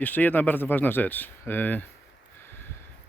Jeszcze jedna bardzo ważna rzecz, e,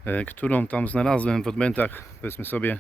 e, którą tam znalazłem w odmętach, powiedzmy sobie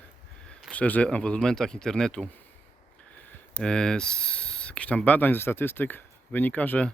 szczerze, w odmętach internetu. E, z jakichś tam badań, ze statystyk wynika, że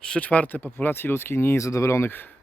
3 czwarte populacji ludzkiej nie jest zadowolonych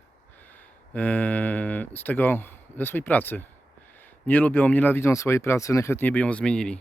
z tego, ze swojej pracy. Nie lubią, nienawidzą swojej pracy, najchętniej by ją zmienili.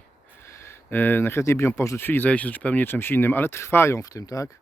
Najchętniej by ją porzucili, zajęli się zupełnie czymś innym, ale trwają w tym, tak?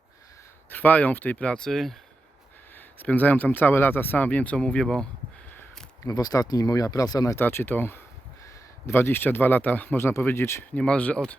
Trwają w tej pracy, spędzają tam całe lata, sam wiem co mówię, bo w ostatniej moja praca na etacie to 22 lata, można powiedzieć, niemalże od,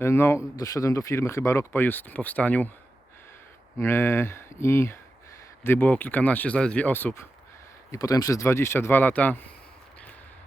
no, doszedłem do firmy chyba rok po jej powstaniu e, i gdy było kilkanaście zaledwie osób i potem przez 22 lata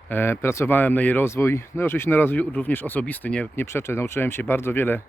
e, pracowałem na jej rozwój, no oczywiście na rozwój również osobisty, nie, nie przeczę, nauczyłem się bardzo wiele,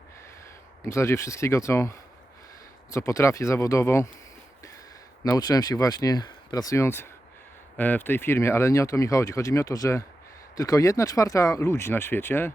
w zasadzie wszystkiego co, co potrafię zawodowo, nauczyłem się właśnie pracując e, w tej firmie, ale nie o to mi chodzi, chodzi mi o to, że tylko jedna czwarta ludzi na świecie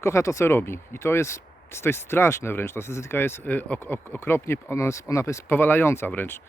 kocha to, co robi. I to jest, to jest straszne wręcz. Ta statystyka jest ok, okropnie, ona, jest- ona jest powalająca wręcz.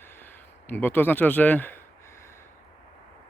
Bo to oznacza, że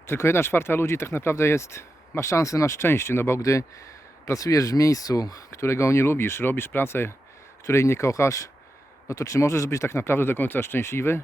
tylko jedna czwarta ludzi tak naprawdę jest, ma szansę na szczęście. No bo gdy pracujesz w miejscu, którego nie lubisz, robisz pracę, której nie kochasz, no to czy możesz być tak naprawdę do końca szczęśliwy?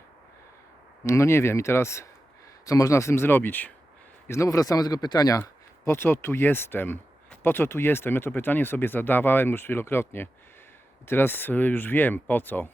No nie wiem. I teraz co można z tym zrobić? I znowu wracamy do tego pytania, po co tu jestem? Po co tu jestem? Ja to pytanie sobie zadawałem już wielokrotnie. I teraz y, już wiem po co.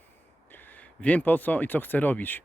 Wiem po co i co chcę robić.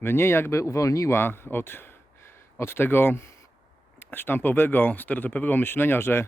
Mnie jakby uwolniła od, od tego sztampowego, stereotypowego myślenia, że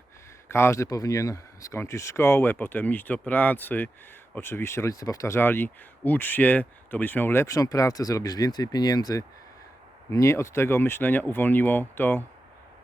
każdy powinien skończyć szkołę, potem iść do pracy. Oczywiście rodzice powtarzali, ucz się, to będziesz miał lepszą pracę, zrobisz więcej pieniędzy. Mnie od tego myślenia uwolniło to,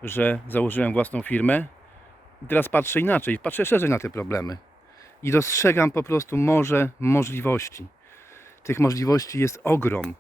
że założyłem własną firmę. I teraz patrzę inaczej, patrzę szerzej na te problemy. I dostrzegam po prostu morze możliwości. Tych możliwości jest ogrom.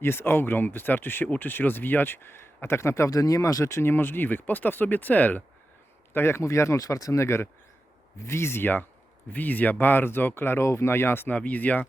Jest ogrom. Wystarczy się uczyć, rozwijać, a tak naprawdę nie ma rzeczy niemożliwych. Postaw sobie cel. Tak jak mówi Arnold Schwarzenegger, wizja. Wizja, bardzo klarowna, jasna wizja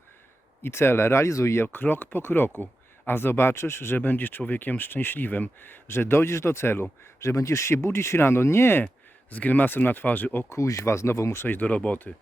i cele. Realizuj je krok po kroku, a zobaczysz, że będziesz człowiekiem szczęśliwym, że dojdziesz do celu, że będziesz się budzić rano. Nie z grymasem na twarzy, o kuźwa, znowu muszę iść do roboty.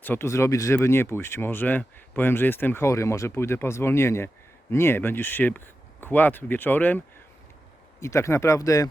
Co tu zrobić, żeby nie pójść? Może powiem, że jestem chory, może pójdę po zwolnienie. Nie, będziesz się kładł wieczorem i tak naprawdę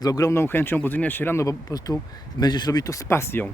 z ogromną chęcią budzenia się rano, bo po prostu będziesz robić to z pasją.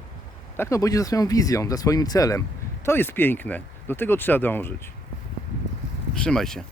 Tak, no bo idziesz za swoją wizją, za swoim celem. To jest piękne. Do tego trzeba dążyć. Trzymaj się.